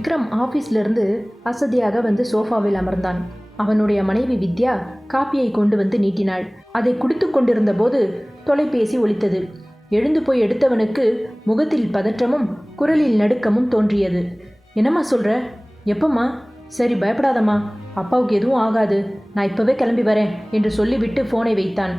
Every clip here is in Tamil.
விக்ரம் ஆஃபீஸ்லேருந்து அசதியாக வந்து சோஃபாவில் அமர்ந்தான். அவனுடைய மனைவி வித்யா காப்பியை கொண்டு வந்து நீட்டினாள். அதை குடித்து கொண்டிருந்த போது தொலைபேசி ஒலித்தது. எழுந்து போய் எடுத்தவனுக்கு முகத்தில் பதற்றமும் குரலில் நடுக்கமும் தோன்றியது. என்னம்மா சொல்கிற எப்பம்மா? சரி பயப்படாதம்மா. அப்பாவுக்கு எதுவும் ஆகாது. நான் இப்போவே கிளம்பி வரேன் என்று சொல்லிவிட்டு ஃபோனை வைத்தான்.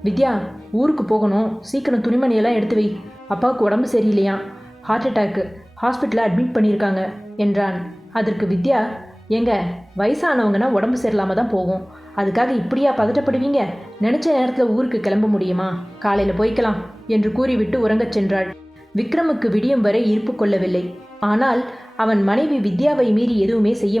வித்யா ஊருக்கு போகணும். சீக்கிரம் துணிமணியெல்லாம் எடுத்து வை. அப்பாவுக்கு உடம்பு சரியில்லையா ஹார்ட் அட்டாக்கு. ஹாஸ்பிட்டலில் அட்மிட் பண்ணியிருக்காங்க. என்றான். அதற்கு வித்யா எங்க வயசானவங்கன்னா உடம்பு சரியில்லாம தான் போகும். அதுக்காக இப்படியா பதட்டப்படுவீங்க? நினைச்ச நேரத்தில் ஊருக்கு கிளம்ப முடியுமா? காலையில் போய்க்கலாம் என்று கூறிவிட்டு உறங்கச் சென்றாள். விக்ரமுக்கு விடியும் வரை இருப்பு கொள்ளவில்லை. ஆனால் அவன் மனைவி வித்யாவை மீறி எதுவுமே செய்ய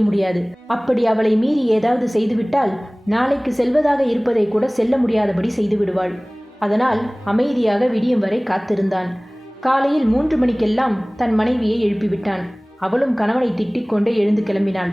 முடியாது. அப்படி அவளை மீறி ஏதாவது செய்துவிட்டால் நாளைக்கு செல்வதாக இருப்பதை கூட செல்ல முடியாதபடி செய்து விடுவாள். அதனால் அமைதியாக விடியும் வரை காத்திருந்தான். காலையில் மூன்று மணிக்கெல்லாம் தன் மனைவியை எழுப்பிவிட்டான். அவளும் கணவனை திட்டிக் கொண்டே எழுந்து கிளம்பினாள்.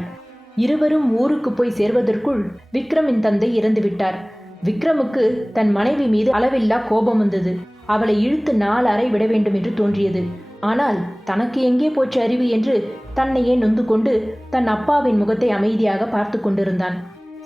இருவரும் ஊருக்கு போய் சேர்வதற்குள் விக்ரமின் தந்தை இறந்து விட்டார். விக்ரமுக்கு தன் மனைவி மீது அளவில்லா கோபம் வந்தது. அவளை இழுத்து நாலு அறை விட வேண்டும் என்று தோன்றியது. ஆனால் தனக்கு எங்கே போச்சு அறிவு என்று தன்னையே நொந்து கொண்டு தன் அப்பாவின் முகத்தை அமைதியாக பார்த்து கொண்டிருந்தான்.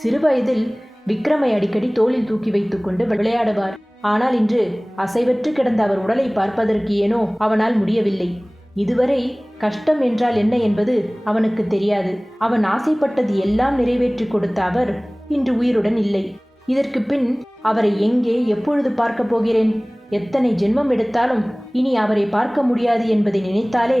சிறுவயதில் விக்ரமை அடிக்கடி தோளில் தூக்கி வைத்துக்கொண்டு விளையாடுவார். ஆனால் இன்று அசைவற்று கிடந்த அவர் உடலை பார்ப்பதற்கு ஏனோ அவனால் முடியவில்லை. இதுவரை கஷ்டம் என்றால் என்ன என்பது அவனுக்கு தெரியாது. அவன் ஆசைப்பட்டது எல்லாம் நிறைவேற்றி கொடுத்த அவர் இன்று உயிருடன் இல்லை. இதற்கு பின் அவரை எங்கே எப்பொழுது பார்க்கப் போகிறேன்? எத்தனை ஜென்மம் எடுத்தாலும் இனி அவரை பார்க்க முடியாது என்பதை நினைத்தாலே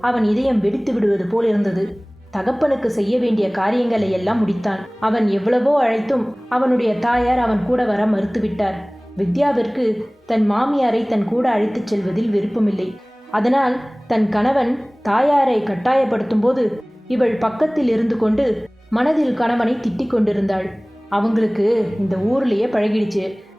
அவன் இதயம் வெடித்து விடுவது போல் இருந்தது. தகப்பனுக்கு செய்ய வேண்டிய காரியங்களை எல்லாம் முடித்தான். அவன் எவ்வளவோ அழைத்தும் அவனுடைய தாயார் அவன் கூட வர மறுத்துவிட்டார் வித்யாவிற்கு தன் மாமியாரை தன் கூட அழைத்துச் செல்வதில் விருப்பமில்லை. அதனால் தன் கணவன் தாயாரை கட்டாயப்படுத்தும் போது இவள் பக்கத்தில் இருந்து கொண்டு மனதில் கணவனை திட்டிக் கொண்டிருந்தாள். அவங்களுக்கு இந்த ஊர்லயே பழகிடுச்சு.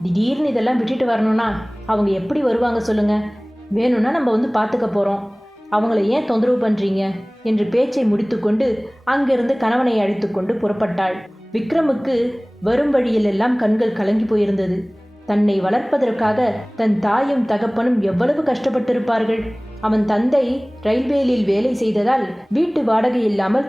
திடீர்னு இதெல்லாம் விட்டுட்டு வரணும்னா அவங்க எப்படி வருவாங்க சொல்லுங்க? வேணும்னா நம்ம வந்து பார்த்துக்க போறோம். அவங்கள ஏன் தொந்தரவு பண்றீங்க? என்று பேச்சை முடித்துக்கொண்டு அங்கிருந்து கணவனை அழைத்துக்கொண்டு புறப்பட்டாள். விக்ரமுக்கு வரும் வழியிலெல்லாம் கண்கள் கலங்கி போயிருந்தது. தன்னை வளர்ப்பதற்காக தன் தாயும் தகப்பனும் எவ்வளவு கஷ்டப்பட்டிருப்பார்கள்? அவன் தந்தை ரயில்வேலில் வேலை செய்ததால் வீட்டு வாடகை இல்லாமல்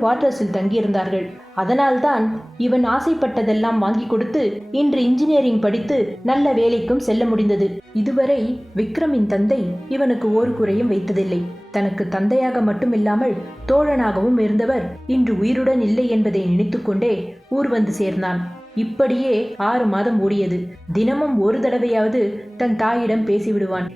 குவார்டர்ஸில் தங்கியிருந்தார்கள். அதனால்தான் இவன் ஆசைப்பட்டதெல்லாம் வாங்கி கொடுத்து இன்று இன்ஜினியரிங் படித்து நல்ல வேலைக்கும் செல்ல முடிந்தது. இதுவரை விக்ரமின் தந்தை இவனுக்கு ஒரு குறையும் வைத்ததில்லை. தனக்கு தந்தையாக மட்டுமில்லாமல் தோழனாகவும் இருந்தவர் இன்று உயிருடன் இல்லை என்பதை நினைத்துக்கொண்டே ஊர் வந்து சேர்ந்தான். இப்படியே ஆறு மாதம் ஓடியது. தினமும் ஒரு தடவையாவது தன் தாயிடம் பேசிவிடுவான்.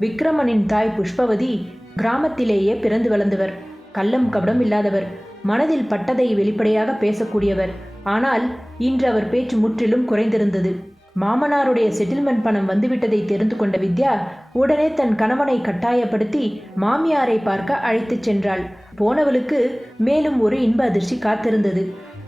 விக்ரமனின் தாய் புஷ்பவதி கிராமத்திலேயே பிறந்து வளர்ந்தவர். கள்ளம் கபடம் இல்லாதவர். மனதில் பட்டதை வெளிப்படையாக பேசக்கூடியவர். ஆனால் இன்று அவர் பேச்சு முற்றிலும் குறைந்திருந்தது. மாமனாருடைய செட்டில்மெண்ட் பணம் வந்துவிட்டதை தெரிந்து கொண்ட வித்யா உடனே தன் கணவனை கட்டாயப்படுத்தி மாமியாரை பார்க்க அழைத்துச் சென்றாள். போனவளுக்கு மேலும் ஒரு இன்ப அதிர்ச்சி காத்திருந்தது.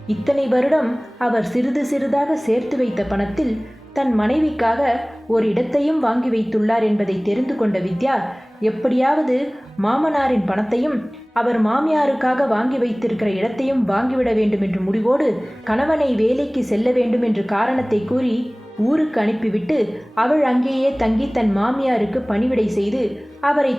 இத்தனை வருடம் அவர் சிறிது சிறிதாக சேர்த்து வைத்த பணத்தில் தன் மனைவிக்காக ஒரு இடத்தையும் வாங்கி வைத்துள்ளார் என்பதை தெரிந்து கொண்ட வித்யா எப்படியாவது மாமனாரின் பணத்தையும் அவர் மாமியாருக்காக வாங்கி வைத்திருக்கிற இடத்தையும் வாங்கிவிட வேண்டும் என்று முடிவோடு கணவனை வேலைக்கு செல்ல வேண்டும் என்று காரணத்தை கூறி ஊருக்கு அனுப்பிவிட்டு அவள் அங்கேயே தங்கி தன் மாமியாருக்கு பணிவிடை செய்து அவரை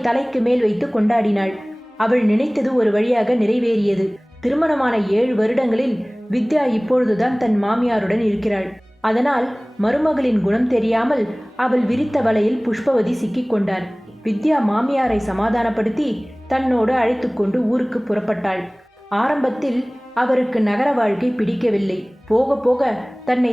தலைக்கு மேல் வைத்து கொண்டாடினாள். அவள் நினைத்தது ஒரு வழியாக நிறைவேறியது. திருமணமான ஏழு வருடங்களில் வித்யா இப்பொழுதுதான் தன் மாமியாருடன் இருக்கிறாள். அதனால் மருமகளின் குணம் தெரியாமல் அவள் விரித்த வலையில் புஷ்பவதி சிக்கிக் கொண்டார். வித்யா மாமியாரை சமாதானப்படுத்தி தன்னோடு அழைத்துக்கொண்டு ஊருக்கு புறப்பட்டாள். ஆரம்பத்தில் அவருக்கு நகர வாழ்க்கை பிடிக்கவில்லை. போக போக தன்னை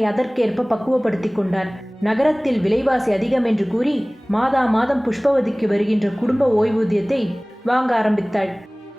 அதற்கேற்ப பக்குவப்படுத்தி கொண்டார் நகரத்தில் விலைவாசி அதிகம் என்று கூறி மாதா மாதம் புஷ்பவதிக்கு வருகின்ற குடும்ப ஓய்வூதியத்தை வாங்க ஆரம்பித்தாள்.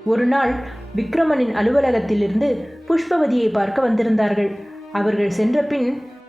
ஒரு நாள் விக்ரமனின் அலுவலகத்திலிருந்து புஷ்பவதியை பார்க்க வந்திருந்தார்கள். அவர்கள் சென்ற பின்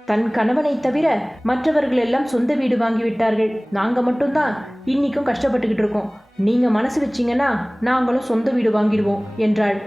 தன் கணவனை தவிர மற்றவர்கள் எல்லாம் சொந்த வீடு வாங்கிவிட்டார்கள். நாங்க மட்டும்தான் இன்னைக்கும் கஷ்டப்பட்டுக்கிட்டு இருக்கோம். நீங்க மனசு வச்சீங்கன்னா நாங்களும் சொந்த வீடு வாங்கிடுவோம் என்றாள்.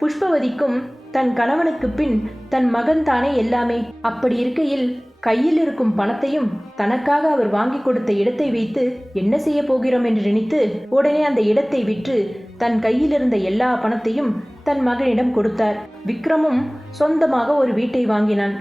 புஷ்பவதிக்கும் தன் கணவனுக்கு பின் தன் மகன் தானே எல்லாமே. அப்படி இருக்கையில் கையில் இருக்கும் பணத்தையும் தனக்காக அவர் வாங்கி கொடுத்த இடத்தை வைத்து என்ன செய்ய போகிறோம் என்று நினைத்து உடனே அந்த இடத்தை விற்று தன் கையில் இருந்த எல்லா பணத்தையும் தன் மகனிடம் கொடுத்தார். விக்ரமும் சொந்தமாக ஒரு வீட்டை வாங்கினான்.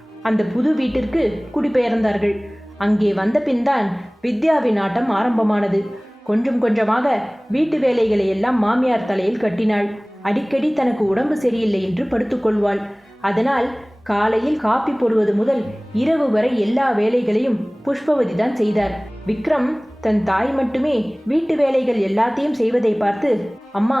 அந்த புது வீட்டிற்கு குடிபெயர்ந்தார்கள். அங்கே வந்த பின்தான் வித்யாவின் ஆட்டம் ஆரம்பமானது. கொஞ்சம் கொஞ்சமாக வீட்டு வேலைகளை எல்லாம் மாமியார் தலையில் கட்டினாள். அடிக்கடி தனக்கு உடம்பு சரியில்லை என்று படுத்துக்கொள்வாள் அதனால் காலையில் காப்பி போடுவது முதல் இரவு வரை எல்லா வேலைகளையும் புஷ்பவதி தான் செய்தார். விக்ரம் தன் தாய் மட்டுமே வீட்டு வேலைகள் எல்லாத்தையும் செய்வதை பார்த்து அம்மா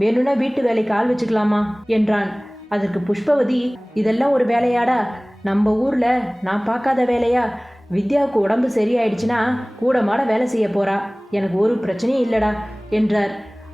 வேணும்னா வீட்டு வேலைக்கு ஆள் வச்சுக்கலாமா? என்றான். அதற்கு புஷ்பவதி இதெல்லாம் ஒரு வேலையாடா நம்ம ஊரில் நான் பார்க்காத வேலையா? வித்யாவுக்கு உடம்பு சரியாயிடுச்சுன்னா கூட மாட வேலை செய்ய போறா. எனக்கு ஒரு பிரச்சனையும் இல்லடா என்றார்.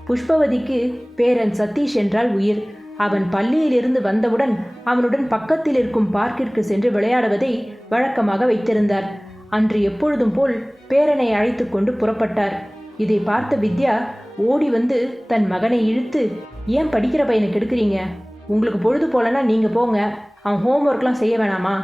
புஷ்பவதிக்கு பேரன் சதீஷ் என்றால் உயிர். அவன் பள்ளியிலிருந்து வந்தவுடன் அவனுடன் பக்கத்தில் இருக்கும் பார்க்கிற்கு சென்று விளையாடுவதை வழக்கமாக வைத்திருந்தார். அன்று எப்பொழுதும் போல் பேரனை அழைத்து கொண்டு புறப்பட்டார். இதை பார்த்த வித்யா ஓடி வந்து தன் மகனை இழுத்து ஏன் படிக்கிற பையனை கெடுக்குறீங்க? உங்களுக்கு பொழுது போலன்னா நீங்க போங்க. அவன் ஹோம்ஒர்க்லாம் செய்ய வேணாமா?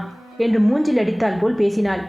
என்று மூஞ்சில் அடித்தால் போல் பேசினாள்.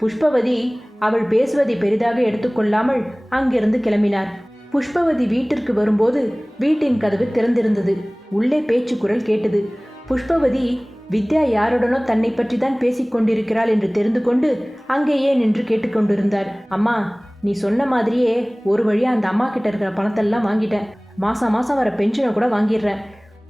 புஷ்பவதி அவள் பேசுவதை பெரிதாக எடுத்துக்கொள்ளாமல் அங்கிருந்து கிளம்பினார். புஷ்பவதி வீட்டிற்கு வரும்போது வீட்டின் கதவு திறந்திருந்தது. உள்ளே பேச்சு குரல் கேட்டது. புஷ்பவதி வித்யா யாருடனோ தன்னை பற்றி தான் பேசிக்கொண்டிருக்கிறாள் என்று தெரிந்து கொண்டு அங்கேயே நின்று கேட்டுக்கொண்டிருந்தார் அம்மா நீ சொன்ன மாதிரியே ஒரு வழியா அந்த அம்மா கிட்ட இருக்கிற பணத்தெல்லாம் வாங்கிட்டேன். மாசம் மாசம் வர பென்ஷனை கூட வாங்கிடுறேன்.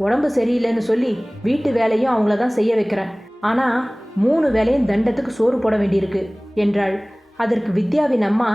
உடம்பு சரியில்லைன்னு சொல்லி வீட்டு வேலையும் அவங்கள தான் செய்ய வைக்கிறேன். ஆனால் மூணு வேலையும் தண்டத்துக்கு சோறு போட வேண்டியிருக்கு என்றாள். அதற்கு வித்யாவின் அம்மா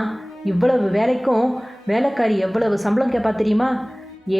இவ்வளவு வேலைக்கும் வேலைக்காரி எவ்வளவு சம்பளம் கேட்பா தெரியுமா?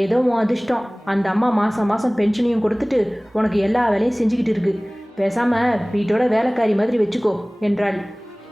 ஏதோ உன் அதிர்ஷ்டம். அந்த அம்மா மாதம் மாதம் பென்ஷனையும் கொடுத்துட்டு உனக்கு எல்லா வேலையும் செஞ்சுக்கிட்டு இருக்கு. பேசாமல் வீட்டோட வேலைக்காரி மாதிரி வச்சுக்கோ என்றாள்.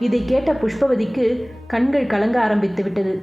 இதை கேட்ட புஷ்பவதிக்கு கண்கள் கலங்க ஆரம்பித்து விட்டது.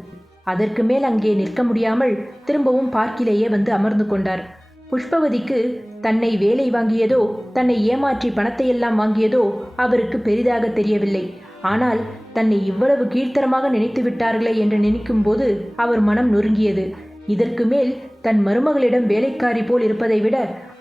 அதற்கு மேல் அங்கே நிற்க முடியாமல் திரும்பவும் பார்க்கிலேயே வந்து அமர்ந்து கொண்டார். புஷ்பவதிக்கு தன்னை வேலை வாங்கியதோ தன்னை ஏமாற்றி பணத்தையெல்லாம் வாங்கியதோ அவருக்கு பெரிதாக தெரியவில்லை. ஆனால் தன்னை இவ்வளவு கீழ்த்தரமாக நினைத்து விட்டார்களே என்று நினைக்கும்போது அவர் மனம் நொறுங்கியது. இதற்கு மேல் தன் மருமகளிடம் வேலைக்காரி போல் இருப்பதை விட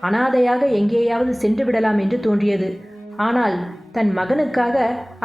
அனாதையாக எங்கேயாவது சென்று விடலாம் என்று தோன்றியது. ஆனால் தன் மகனுக்காக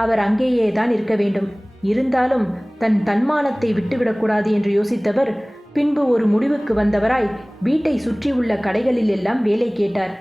அவர் அங்கேயே தான் இருக்க வேண்டும். இருந்தாலும் தன் தன்மானத்தை விட்டுவிடக்கூடாது என்று யோசித்தவர் பின்பு ஒரு முடிவுக்கு வந்தவராய் வீட்டை சுற்றியுள்ள கடைகளில் எல்லாம் வேலை கேட்டார்.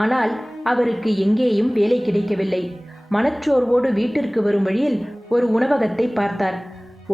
ஆனால் அவருக்கு எங்கேயும் வேலை கிடைக்கவில்லை. மனச்சோர்வோடு வீட்டிற்கு வரும் வழியில் ஒரு உணவகத்தை பார்த்தார்.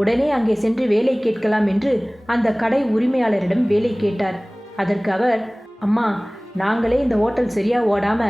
உடனே அங்கே சென்று வேலை கேட்கலாம் என்று அந்த கடை உரிமையாளரிடம் வேலை கேட்டார். அதற்கு அவர் அம்மா நாங்களே இந்த ஹோட்டல் சரியா ஓடாம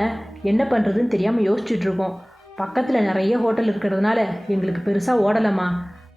என்ன பண்ணுறதுன்னு தெரியாமல் யோசிச்சுட்டு இருக்கோம் பக்கத்தில் நிறைய ஹோட்டல் இருக்கிறதுனால எங்களுக்கு பெருசாக ஓடலாமா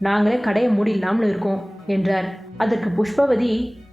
நாங்களே கடையை மூடிடலாம்னு இருக்கோம் என்றார். அதற்கு புஷ்பவதி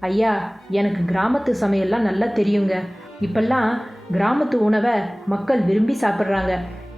ஐயா எனக்கு கிராமத்து சமையல்லாம் நல்லா தெரியுங்க. இப்பெல்லாம் கிராமத்து உணவை மக்கள் விரும்பி சாப்பிட்றாங்க.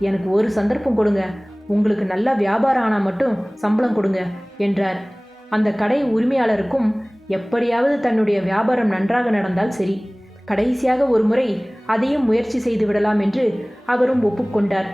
எனக்கு ஒரு சந்தர்ப்பம் கொடுங்க. உங்களுக்கு நல்லா வியாபாரம் ஆனால் மட்டும் சம்பளம் கொடுங்க என்றார். அந்த கடை உரிமையாளருக்கும் எப்படியாவது தன்னுடைய வியாபாரம் நன்றாக நடந்தால் சரி. கடைசியாக ஒரு முறை அதையும் முயற்சி செய்து விடலாம் என்று அவரும் ஒப்புக்கொண்டார்.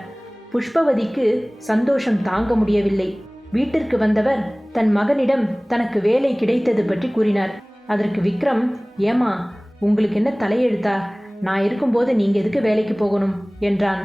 புஷ்பவதிக்கு சந்தோஷம் தாங்க முடியவில்லை. வீட்டிற்கு வந்தவர் தன் மகனிடம் தனக்கு வேலை கிடைத்தது பற்றி கூறினார். அதற்கு விக்ரம் ஏமா உங்களுக்கு என்ன தலையெழுத்தா? நான் இருக்கும்போது நீங்க எதுக்கு வேலைக்கு போகணும்? என்றான்.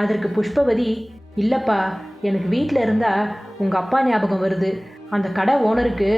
அதற்கு புஷ்பவதி இல்லப்பா எனக்கு வீட்டில் இருந்தா உங்க அப்பா ஞாபகம் வருது. அந்த கடை ஓனருக்கு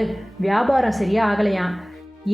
வியாபாரம் சரியா ஆகலையாம்.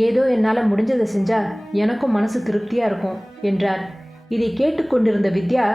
ஏதோ என்னால் முடிஞ்சதை செஞ்சா எனக்கும் மனசு திருப்தியாக இருக்கும் என்றார். இதை கேட்டுக்கொண்டிருந்த வித்யா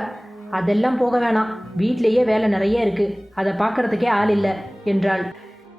அதெல்லாம் போக வேணாம். வீட்லேயே வேலை நிறைய இருக்கு. அதை பார்க்கறதுக்கே ஆள் இல்லை என்றாள்.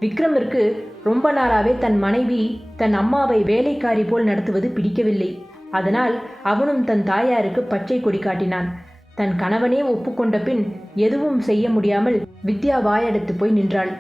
விக்ரமிற்கு ரொம்ப நாளாவே தன் மனைவி தன் அம்மாவை வேலைக்காரி போல் நடத்துவது பிடிக்கவில்லை. அதனால் அவனும் தன் தாயாருக்கு பச்சை கொடி காட்டினான். தன் கணவனே ஒப்புக்கொண்ட பின் எதுவும் செய்ய முடியாமல் வித்யா வாயெடுத்து போய் நின்றாள்.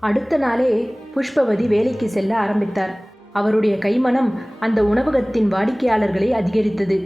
அடுத்த நாளே புஷ்பவதி வேலைக்கு செல்ல ஆரம்பித்தார். அவருடைய கைமணம் அந்த உணவகத்தின் வாடிக்கையாளர்களை அதிகரித்தது.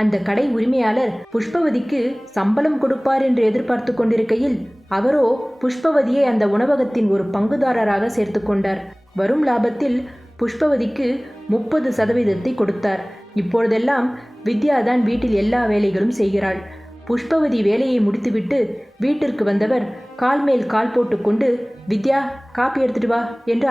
அந்த கடை உரிமையாளர் புஷ்பவதிக்கு சம்பளம் கொடுப்பார் என்று எதிர்பார்த்து கொண்டிருக்கையில் அவரோ புஷ்பவதியை அந்த உணவகத்தின் ஒரு பங்குதாரராக சேர்த்து கொண்டார். வரும் லாபத்தில் புஷ்பவதிக்கு முப்பது சதவீதத்தை கொடுத்தார். இப்பொழுதெல்லாம் வித்யா தான் வீட்டில் எல்லா வேலைகளும் செய்கிறாள். புஷ்பவதி வேலையை முடித்துவிட்டு வீட்டிற்கு வந்தவர் கால் மேல் கால் போட்டுக்கொண்டு வித்யா காப்பி எடுத்துட்டு வா என்று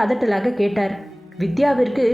அதட்டலாக கேட்டார். வித்யாவிற்கு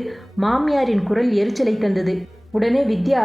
மாமியாரின் குரல் எரிச்சலை தந்தது. உடனே வித்யா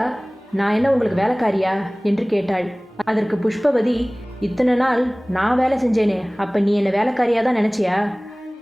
நான் என்ன உங்களுக்கு வேலைக்காரியா? என்று கேட்டாள். அதற்கு புஷ்பவதி இத்தனை நாள் நான் வேலை செஞ்சேனே அப்போ நீ என்னை வேலைக்காரியாக தான் நினச்சியா?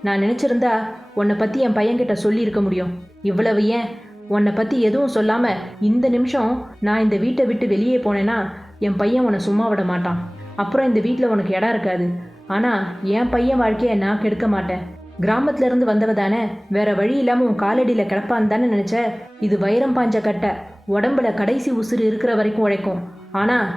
நான் நினச்சிருந்தா உன்னை பற்றி என் பையன்கிட்ட சொல்லியிருக்க முடியும். இவ்வளவு ஏன்? உன்னை பற்றி எதுவும் சொல்லாமல் இந்த நிமிஷம் நான் இந்த வீட்டை விட்டு வெளியே போனேன்னா என் பையன் உன்னை சும்மா விட மாட்டான். அப்புறம் இந்த வீட்டில் உனக்கு இடம் இருக்காது. ஆனால் என் பையன் வாழ்க்கையை நான் கெடுக்க மாட்டேன். கிராமத்துல இருந்து வந்தவ தானே வேற வழி இல்லாமல் உன் காலடியில் கிடப்பான்னு தானே நினச்ச? இது வைரம் பாஞ்ச கட்டை. உடம்புல கடைசி உசுறு இருக்கிற வரைக்கும் உழைக்கும். ஆனால்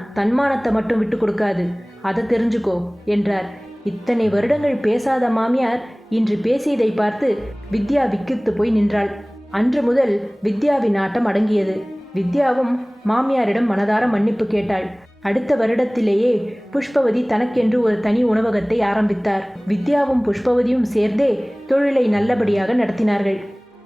தன்மானத்தை மட்டும் விட்டு கொடுக்காது. அதை தெரிஞ்சுக்கோ என்றார். இத்தனை வருடங்கள் பேசாத மாமியார் இன்று பேசியதை பார்த்து வித்யா விக்கித்து போய் நின்றாள். அன்று முதல் வித்யாவின் ஆட்டம் அடங்கியது. வித்யாவும் மாமியாரிடம் மனதார மன்னிப்பு கேட்டாள். அடுத்த வருடத்திலேயே புஷ்பவதி தனக்கென்று ஒரு தனி உணவகத்தை ஆரம்பித்தார். வித்யாவும் புஷ்பவதியும் சேர்ந்தே தொழிலை நல்லபடியாக நடத்தினார்கள்.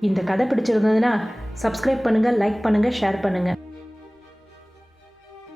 இந்த கதை பிடிச்சிருந்ததுன்னா சப்ஸ்கிரைப் பண்ணுங்கள் லைக் பண்ணுங்கள் ஷேர் பண்ணுங்கள்